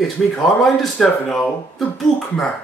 It's me, Carmine DeStefano, the Bookman.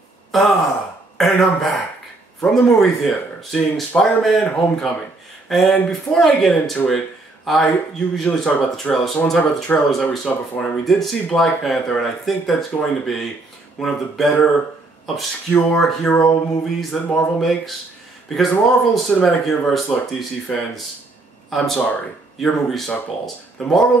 Ah, and I'm back from the movie theater, seeing Spider-Man Homecoming. And before I get into it, I usually talk about the trailers. So I want to talk about the trailers that we saw before. And we did see Black Panther, and I think that's going to be one of the better obscure hero movies that Marvel makes. Because the Marvel Cinematic Universe, look, DC fans, I'm sorry, your movies suck balls. The Marvel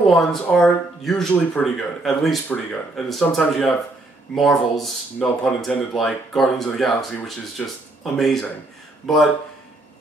ones are usually pretty good, at least pretty good. And sometimes you have Marvels, no pun intended, like Guardians of the Galaxy, which is just amazing. But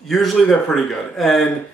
usually they're pretty good. And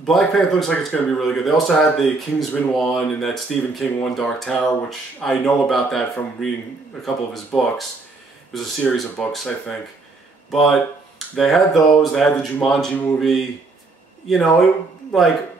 Black Panther looks like it's going to be really good. They also had the Kingsman one and that Stephen King one, Dark Tower, which I know about that from reading a couple of his books. It was a series of books, I think. But they had those. They had the Jumanji movie. You know, it, like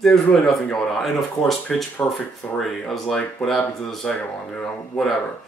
there's really nothing going on. And of course, Pitch Perfect 3. I was like, what happened to the second one? You know, whatever.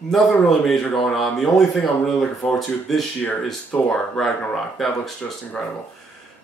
Nothing really major going on. The only thing I'm really looking forward to this year is Thor Ragnarok. That looks just incredible.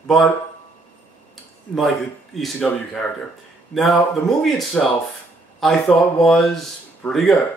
But, like the ECW character. Now, the movie itself, I thought was pretty good.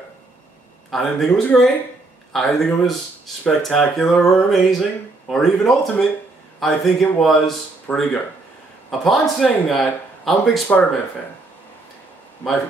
I didn't think it was great. I didn't think it was spectacular or amazing or even ultimate. I think it was pretty good. Upon saying that, I'm a big Spider-Man fan. My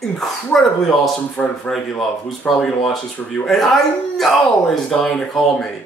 incredibly awesome friend Frankie Love, who's probably going to watch this review, and I know is dying to call me,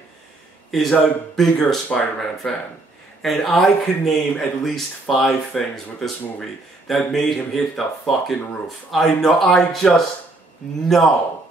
is a bigger Spider-Man fan. And I could name at least five things with this movie that made him hit the fucking roof. I know, I just know.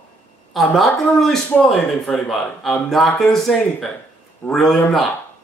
I'm not going to really spoil anything for anybody. I'm not going to say anything. Really, I'm not.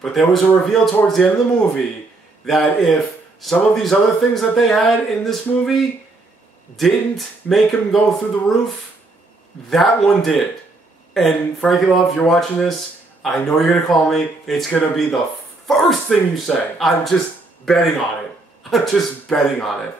But there was a reveal towards the end of the movie that if some of these other things that they had in this movie didn't make him go through the roof, that one did. And Frankie Love, if you're watching this, I know you're going to call me. It's going to be the first thing you say. I'm just betting on it. I'm just betting on it.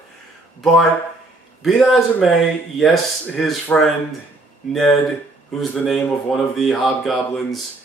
But be that as it may, yes, his friend Ned, who's the name of one of the hobgoblins,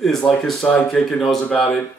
is like his sidekick and knows about it.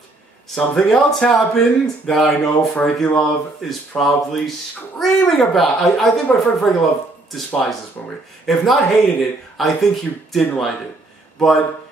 Something else happened that I know Frankie Love is probably screaming about. I, I think my friend Frankie Love despised this movie. If not hated it, I think he didn't like it. But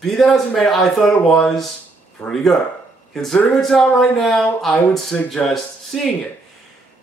be that as it may, I thought it was pretty good. Considering it's out right now, I would suggest seeing it.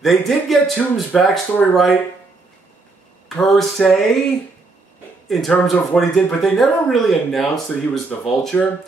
They did get Toombs' backstory right, per se, in terms of what he did, but they never really announced that he was the Vulture.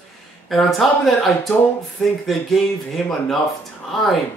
And on top of that, I don't think they gave him enough time.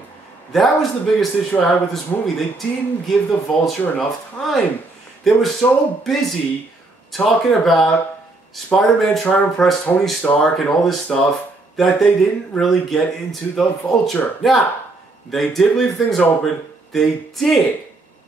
That was the biggest issue I had with this movie. They didn't give the Vulture enough time. They were so busy talking about Spider-Man trying to impress Tony Stark and all this stuff that they didn't really get into the Vulture. Now, they did leave things open. They did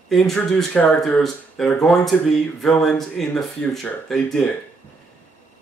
introduce characters that are going to be villains in the future. They did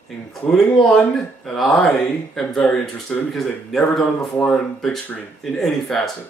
including one that I am very interested in because they've never done it before on big screen in any facet.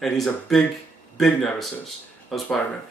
And he's a big, big nemesis of Spider-Man.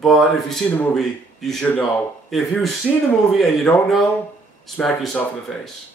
But if you see the movie, you should know. If you see the movie and you don't know, smack yourself in the face.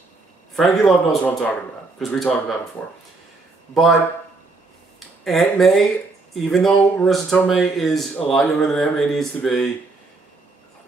Frankie Love knows what I'm talking about because we talked about it before. But Aunt May, even though Marisa Tomei is a lot younger than Aunt May needs to be,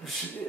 she,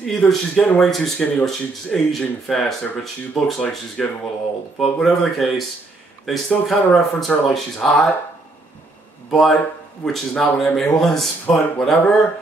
either she's getting way too skinny or she's aging faster, but she looks like she's getting a little old. But whatever the case, they still kind of reference her like she's hot, but which is not what May was, but whatever.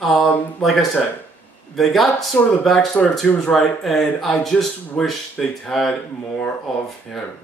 Um, like I said, they got sort of the backstory of Toombs right, and I just wish they had more of him.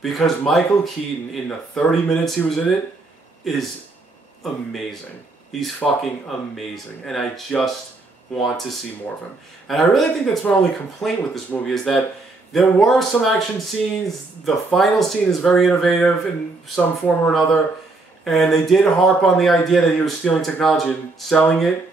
Because Michael Keaton, in the 30 minutes he was in it, is amazing. He's fucking amazing. And I just want to see more of him. And I really think that's my only complaint with this movie is that there were some action scenes. The final scene is very innovative in some form or another. And they did harp on the idea that he was stealing technology and selling it.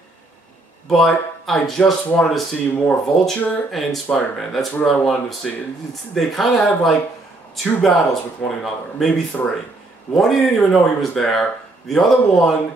But I just wanted to see more Vulture and Spider-Man. That's what I wanted to see. It's, they kind of had like two battles with one another, maybe three. One, you didn't even know he was there. The other one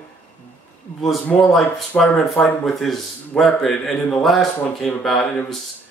was more like Spider-Man fighting with his weapon, and then the last one came about, and it was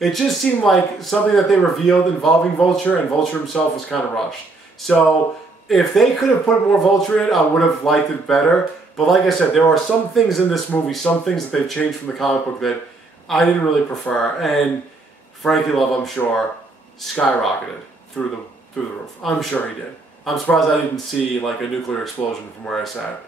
it just seemed like something that they revealed involving Vulture, and Vulture himself was kind of rushed. So if they could have put more Vulture in, I would have liked it better. But like I said, there are some things in this movie, some things that they've changed from the comic book that I didn't really prefer. And Frankie Love, I'm sure, skyrocketed through the through the roof. I'm sure he did. I'm surprised I didn't see like a nuclear explosion from where I sat.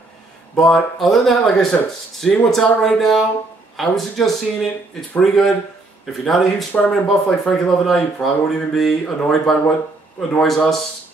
But other than that, like I said, seeing what's out right now, I would suggest seeing it. It's pretty good. If you're not a huge Spider-Man buff like Frankie Love and I, you probably wouldn't even be annoyed by what annoys us.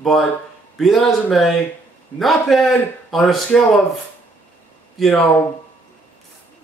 But be that as it may, not bad on a scale of, you know,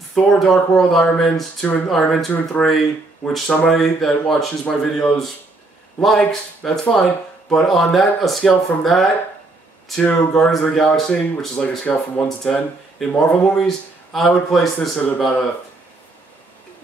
Thor, Dark World, Iron Man's two and Iron Man two and three, which somebody that watches my videos likes. That's fine. But on that, a scale from that to Guardians of the Galaxy, which is like a scale from one to ten in Marvel movies, I would place this at about a,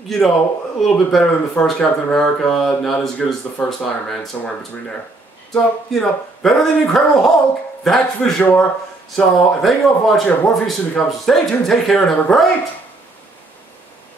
you know, a little bit better than the first Captain America, not as good as the first Iron Man, somewhere in between there. So, you know, better than Incredible Hulk, that's for sure. So, thank you all for watching. I have more for you soon to come. So stay tuned, take care, and have a great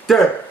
day.